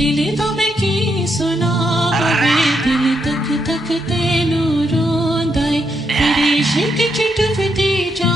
दिल तो मैं की सुना बे दिल तक तक तेनू रोंदाई तेरे इश्क चिटफती जा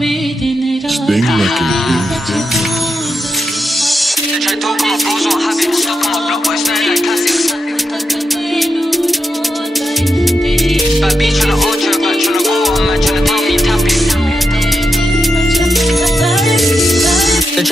बे दिन रात Tratou como abuso, rabisco como proposta, ela tá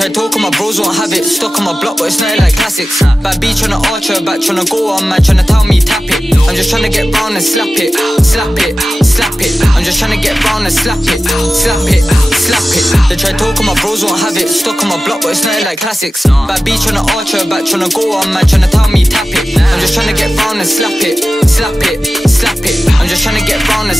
Try talk on my bros, won't have it. Stuck on my block, but it's not like classics. Bad on the ultra, back tryna go on, man, tryna tell me tap it. I'm just tryna get round and slap it, slap it, slap it. I'm just tryna get round and slap it, slap it, slap it. They try to talk on my bros, won't have it. Stuck on my block, but it's not like classics. Bad on the ultra, back tryna go on, man, tryna tell me tap it. I'm just tryna get round and slap it, slap it, slap it. I'm just tryna get round and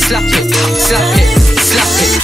slap it,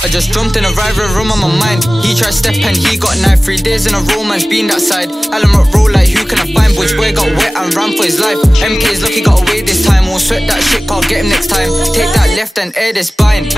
I just jumped in a rival room on my mind. He tried step and he got knife. Three days in a row, man's been that side. Alan roll like who can I find? Boys boy got wet and ran for his life. MK's lucky got away this time. Won't sweat that shit, can't get him next time. Take that left and air this spine.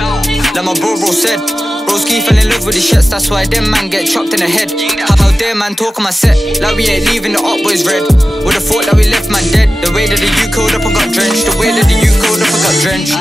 Like my bro bro said. Broski fell in love with the shits, that's why them man get chopped in the head. How, how dare man talk on my set? Like we ain't leaving the up boys red. Would've thought that we left man dead. The way that the U code up and got drenched. The way that the U code up and got drenched.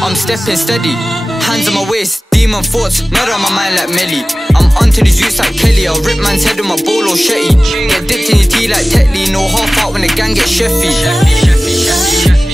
I'm stepping steady, hands on my waist. Demon thoughts, murder on my mind like Melly. I'm onto these juice like Kelly. I'll rip man's head with my bolo shetty. Get dipped in his tea like Tetley. No half out when the gang gets chefy.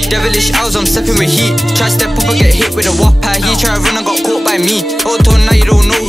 Devilish hours, I'm stepping with heat. Try step up and get hit with a whopper. He try run I got caught by me. Auto now you don't know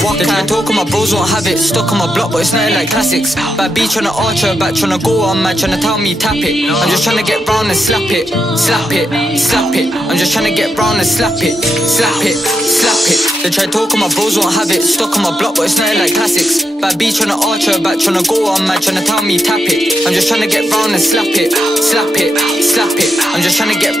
stuck in the walker. They try talk on my bros, won't have it. Stuck on my block, but it's not like classics. Bad B tryna archer, back tryna go on, man, tryna tell me tap it. I'm just tryna get round and slap it, slap it, slap it. I'm just tryna get round and slap it, slap it, slap it. They try talk on my bros, won't have it. Stuck on my block, but it's not like classics. Bad B tryna archer, back tryna go on, man, tryna tell me tap it. I'm just tryna get round and slap it, slap it, slap it. I'm just tryna get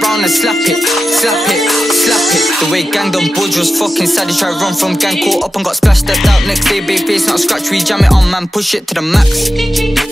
round and slap it, slap it, it. The way gang done budge was fucking sad. He tried run from gang, caught up and got splashed. Stepped out next day, baby face not scratch. We jam it on, man, push it to the max.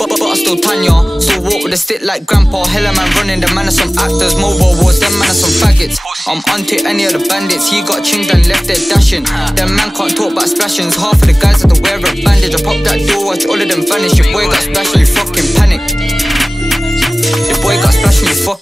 But, but, but I still Tanya, still walk with a stick like grandpa. Hella man running, the man are some actors. Mobile wars, them man are some faggots. I'm onto any of the bandits. He got chinged and left there dashing. Them man can't talk about splashings. Half of the guys have to wear a bandage. I pop that door, watch all of them vanish. Your boy got splashed, you fucking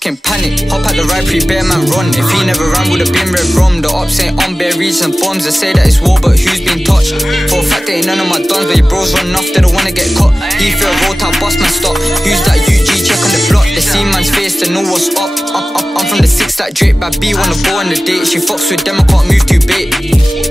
and panic. Hop at the right pre bear man run. If he never ran, would've been red rum. The ops ain't on bare reads and bombs. They say that it's war, but who's been touched? For a fact, they ain't none of my dons, but your bros run off, they don't wanna get caught. He feel roll top boss man stop. Who's that UG? Check on the block. They see man's face, they know what's up. Up, up, I'm from the six that Drake, but B wanna go on the date. She fucks with them, I can't move too bait.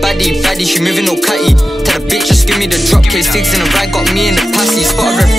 Baddie, baddie, she moving all catty. Tell the bitch just give me the drop case. Six in the ride, got me in the passy. Spot a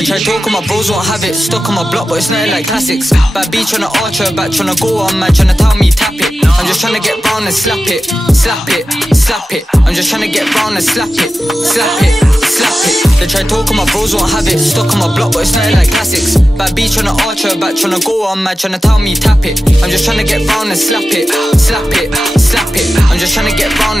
They try talk on my bros, won't have it. Stuck on my block, but it's not like classics. Bad B tryna archer, back tryna go on, man, tryna tell me tap it. I'm just tryna get round and slap it, slap it, slap it. I'm just tryna get round and slap it, slap it, slap it. They try talk on my bros, won't have it. Stuck on my block, but it's not like classics. Bad B tryna archer, back tryna go on, man, tryna tell me tap it. I'm just tryna get round and slap it, slap it, slap it. I'm just tryna get round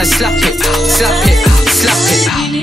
and slap it, slap it, slap it.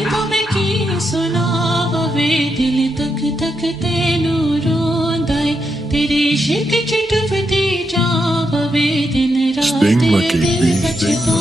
Sting like a bee.